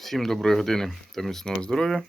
Всім доброї години та міцного здоров'я.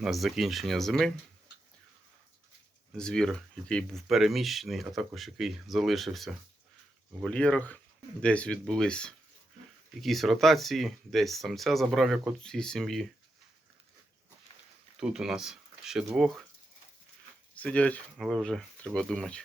У нас закінчення зими. Звір, який був переміщений, а також який залишився в вольєрах. Десь відбулись якісь ротації, десь самця забрав, як от в цій сім'ї. Тут у нас ще двох сидять, але вже треба думати.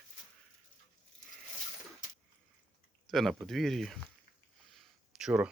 Це на подвір'ї. Вчора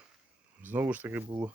Знову ж таки було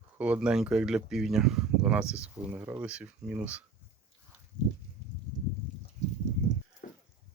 холодненько, як для півдня. 12,5 градусів мінус.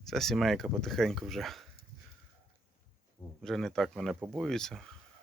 Ця сімейка потихеньку вже, вже не так мене побоюється.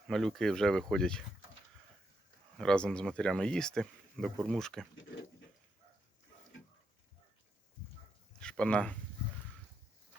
Малюки вже виходять разом з матерями їсти до кормушки. Шпана.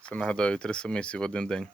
Це нагадаю, три самиці в один день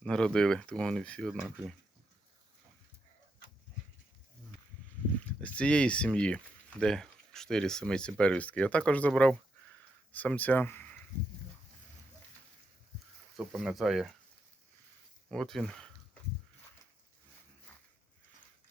народили, тому вони всі однакові. З цієї сім'ї, де 4 самиці первістки, я також забрав самця. Хто пам'ятає, от він.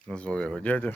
Назвав його дядя,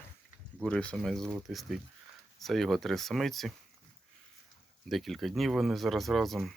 бурий самець золотистий. Це його три самиці. Декілька днів вони зараз разом.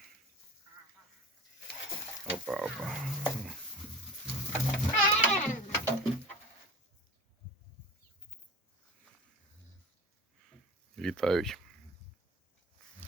Літають.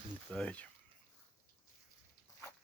Літають.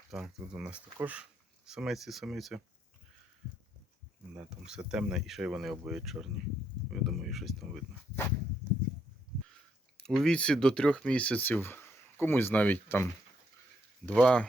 Так, тут у нас також самець і самиця. Да, там все темне і ще й вони обоє чорні. Я думаю, щось там видно. У віці до трьох місяців, комусь навіть там два.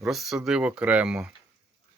Розсадив окремо.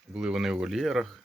Були вони у вольєрах.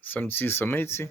Самці самиці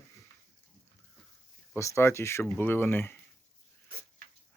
по статі, щоб були вони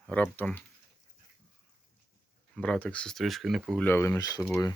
раптом братик з сестричкою не погуляли між собою.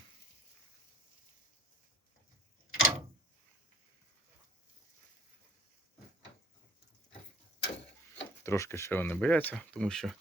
Трошки ще вони бояться, тому що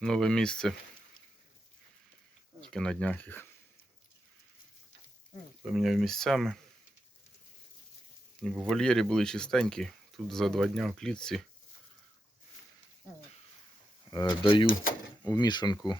нове місце. Тільки на днях їх поміняв місцями. В вольєрі були чистенькі, тут за два дня в клітці даю у мішанку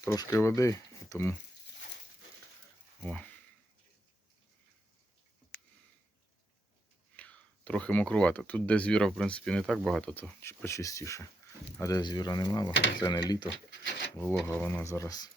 трошки води, тому о. трохи мокрувато. Тут де звіра, в принципі, не так багато, то почистіше. А де звіра немало, це не літо, волога вона зараз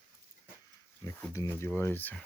нікуди не дівається.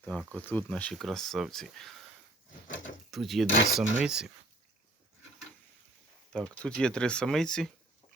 Так, отут наші красавці. Тут є дві самиці. Так, тут є три самиці.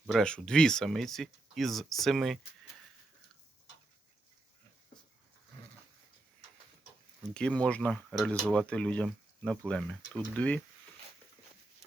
Брешу, дві самиці із семи. Які можна реалізувати людям на плем'я. Тут дві.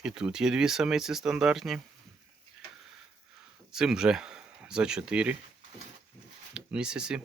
І тут є дві самиці стандартні. Цим вже за 4 місяці.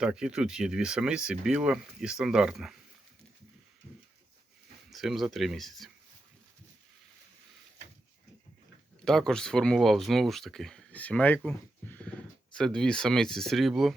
Так, і тут є дві самиці, біла і стандартна. Цим за 3 місяці. Також сформував знову ж таки сімейку. Це дві самиці срібло.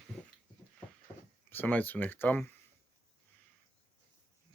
Самець у них там.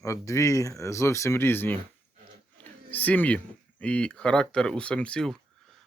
От дві зовсім різні сім'ї і характер у самців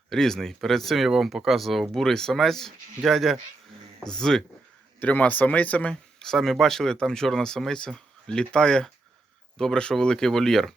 різний. Перед цим я вам показував бурий самець дядя з трьома самицями. Самі бачили, там чорна самиця літає. Добре, що великий вольєр.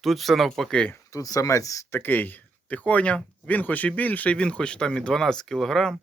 Тут все навпаки. Тут самець такий тихоня. Він хоч і більший, він хоч там і 12 кг.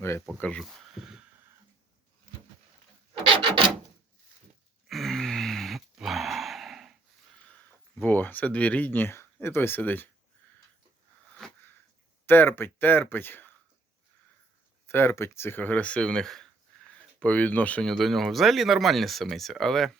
Я покажу. Во, це дві рідні. І той сидить. Терпить, терпить. Терпить цих агресивних по відношенню до нього. Взагалі нормальні самиця, але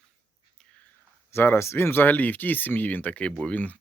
зараз він взагалі і в тій сім'ї він такий був. Він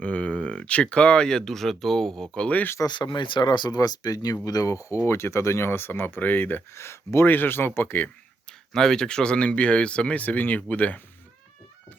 е, чекає дуже довго. Коли ж та самиця раз у 25 днів буде в охоті, та до нього сама прийде. Бурий же ж навпаки. Навіть якщо за ним бігають самиці, він їх буде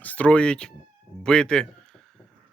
строїть, бити,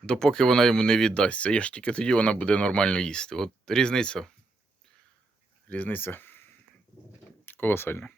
допоки вона йому не віддасться. І ж тільки тоді вона буде нормально їсти. От різниця. Різниця колосальна.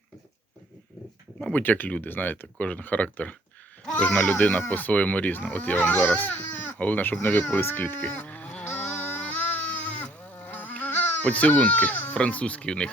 Мабуть, як люди, знаєте, кожен характер, кожна людина по-своєму різна. От я вам зараз. Головне, щоб не випали з клітки. Поцілунки французькі в них.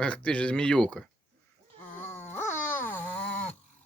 Ах ти ж зміюка.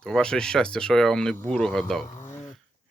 То ваше щастя, що я вам не буру гадав.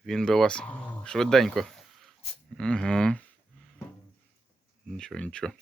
Він би вас швиденько. Угу. Нічого, нічого.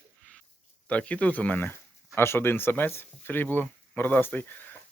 Так, і тут у мене аж один самець срібло, мордастий,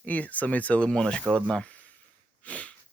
і самиця лимоночка одна.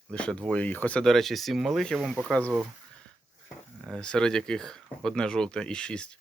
Лише двоє їх. Оце, до речі, сім малих я вам показував, е, серед яких одне жовте і шість.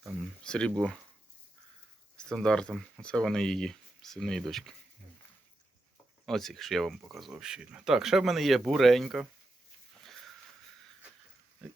Там срібло стандартом. Оце вони її, сини і дочки. Оцих що я вам показував щойно. Так, ще в мене є буренька.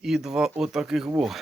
І два отаких во.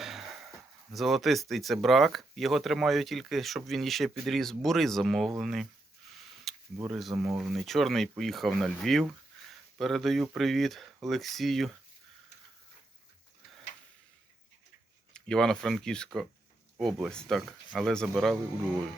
Золотистий це брак. Його тримаю тільки, щоб він іще підріс. Бурий замовлений. Бурий замовлений. Чорний поїхав на Львів. Передаю привіт Олексію. Івано-Франківська область, так, але забирали у Львові.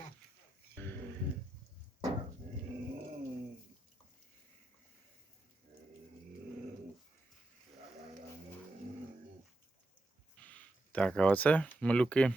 Так, а оце малюки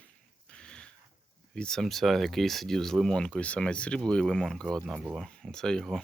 від самця, який сидів з лимонкою, самець срібло і лимонка одна була. Оце його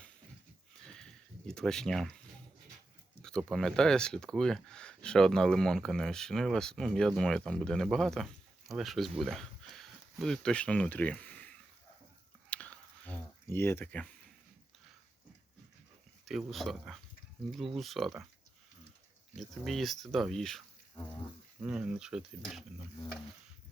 дітлашня. Хто пам'ятає, слідкує. Ще одна лимонка не ощинилась. Ну, я думаю, там буде небагато, але щось буде. Будуть точно внутрі. Є таке. Ти вусата. Вусата. Я тобі їсти дав, їж. Ні, нічого я тобі більше не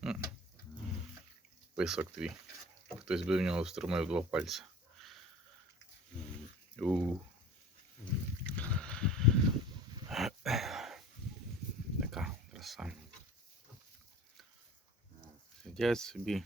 дам. Писок твій. Хтось би в нього встромив два пальця. У. Така краса. Сидять собі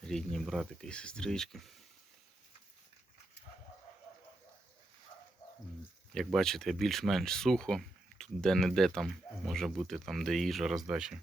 рідні братики і сестрички. Як бачите, більш-менш сухо. Де-не-де там може бути там, де їжа роздача.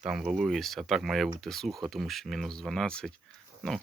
Там вологість, а так має бути сухо, тому що мінус 12. Ну,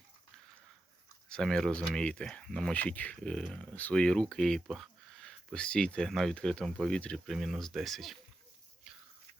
самі розумієте, намочіть е, свої руки і по, постійте на відкритому повітрі при мінус 10.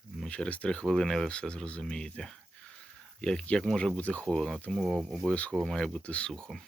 Ну, через 3 хвилини ви все зрозумієте. Як, як може бути холодно, тому обов'язково має бути сухо.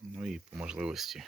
Ну і по можливості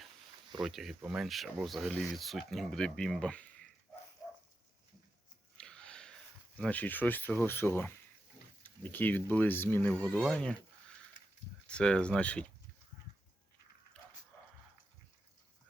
протяги поменше, або взагалі відсутні буде бімба. Значить, щось з цього всього, які відбулись зміни в годуванні. Це значить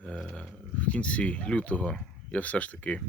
е, в кінці лютого я все ж таки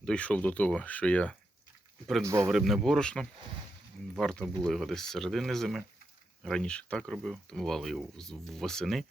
дійшов до того, що я придбав рибне борошно. Варто було його десь з середини зими. Раніше так робив, бувало його з- восени.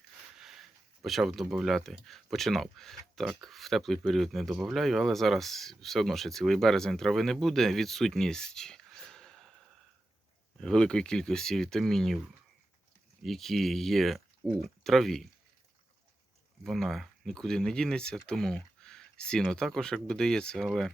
Почав додати. Починав. Так, в теплий період не додаю, але зараз все одно ще цілий березень трави не буде. Відсутність великої кількості вітамінів, які є у траві, вона нікуди не дінеться, тому сіно також якби дається, але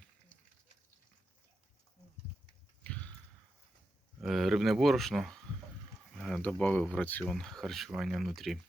е, рибне борошно додав в раціон харчування внутрі.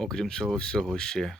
Окрім цього всього, ще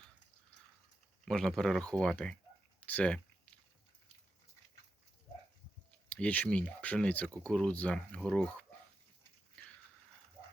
можна перерахувати. Це ячмінь, пшениця, кукурудза, горох.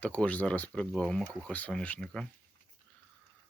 Також зараз придбав макуха соняшника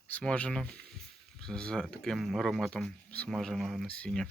смажену з таким ароматом смаженого насіння.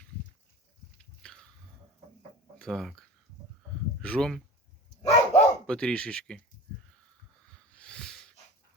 Так. Жом потрішечки.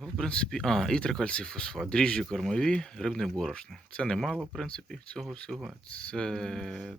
Ну, в принципі, а, і трикальцій фосфат, дріжджі кормові, рибне борошно. Це немало, в принципі, цього всього. Це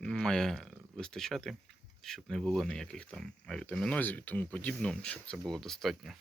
має вистачати, щоб не було ніяких там авітамінозів і тому подібного, щоб це було достатньо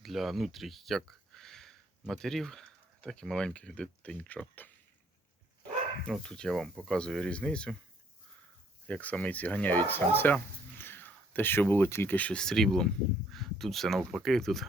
для нутрій як матерів, так і маленьких дитинчат. Ну, тут я вам показую різницю, як самиці ганяють самця. Те, що було тільки що сріблом, тут все навпаки. Тут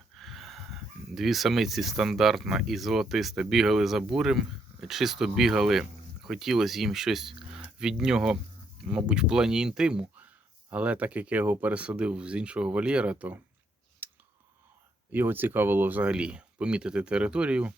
дві самиці стандартна і золотиста бігали за бурем, чисто бігали хотілося їм щось від нього, мабуть, в плані інтиму. Але так як я його пересадив з іншого вольєра, то його цікавило взагалі помітити територію.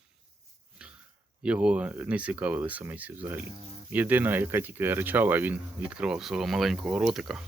Його не цікавили самиці взагалі. Єдина, яка тільки ричала, він відкривав свого маленького ротика.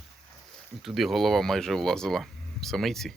Туди голова майже влазила в самиці.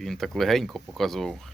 Він так легенько показував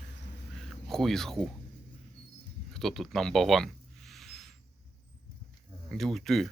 ху із ху. Хто тут нам баван? Дюй ти.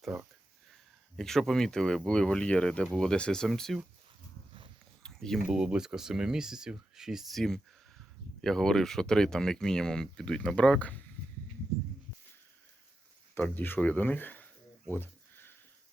Так. Якщо помітили, були вольєри, де було 10 самців. Їм було близько 7 місяців, 6-7. Я говорив, що 3 там, як мінімум, підуть на брак. Так, дійшов я до них. От.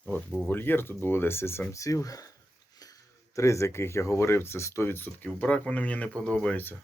От був вольєр, тут було 10 самців. Три з яких я говорив, це 100% брак, вони мені не подобаються.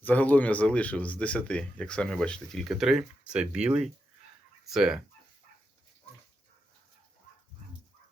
Загалом я залишив з 10, як самі бачите, тільки 3. Це білий, це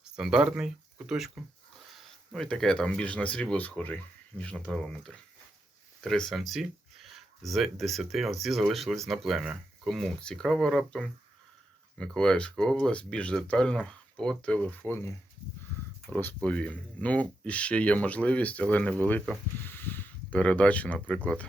стандартний куточку. Ну і таке там більш на срібло схожий, ніж на перламутр. Три самці з 10, а ці залишились на плем'я. Кому цікаво раптом, Миколаївська область більш детально по телефону розповім. Ну, і ще є можливість, але невелика передача, наприклад,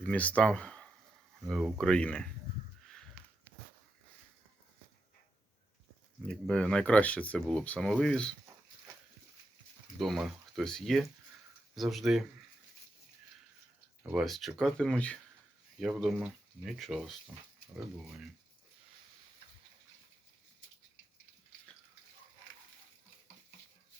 в міста е, України. Якби найкраще це було б самовивіз. Вдома хтось є завжди. Вас чекатимуть. Я вдома не часто, але буває.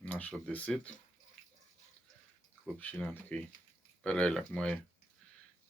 Наш одесит. Хлопчина такий переляк має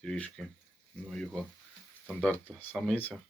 трішки. Ну, його стандарт самиця.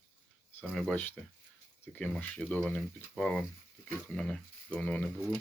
Самі бачите, таким аж ядованим підпалом. Таких у мене давно не було.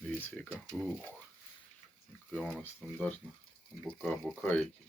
Дивіться, яка. Ух, яка вона стандартна. Бока, бока які.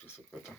Красота.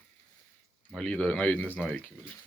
Малі навіть не знаю, які будуть.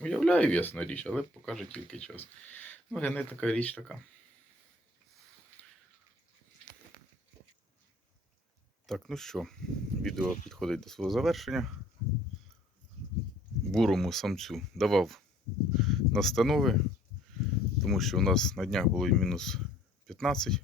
Уявляю, ясна річ, але покаже тільки час. Ну, генетика річ така. Так, ну що, відео підходить до свого завершення. Бурому самцю давав настанови, тому що у нас на днях було мінус 15.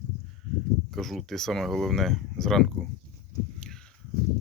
Кажу, те саме головне зранку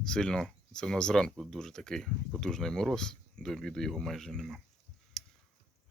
сильно. Це в нас зранку дуже такий потужний мороз, до обіду його майже нема.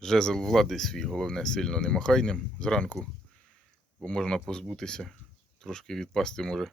Жезл влади свій, головне, сильно не махай ним зранку, бо можна позбутися, трошки відпасти може.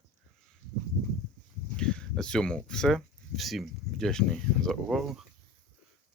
На цьому все. Всім вдячний за увагу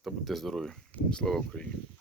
та будьте здорові. Слава Україні!